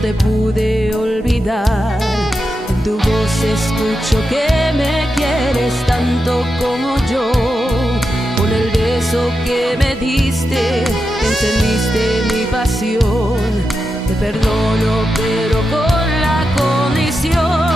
te pude olvidar. En tu voz escucho que me quieres tanto como yo. Con el beso que me diste, encendiste mi pasión. Te perdono, pero con la condición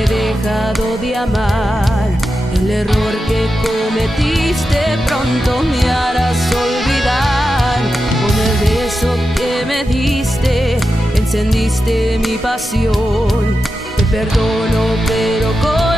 he dejado de amar. El error que cometiste pronto me harás olvidar. Con el beso que me diste, encendiste mi pasión. Te perdono, pero con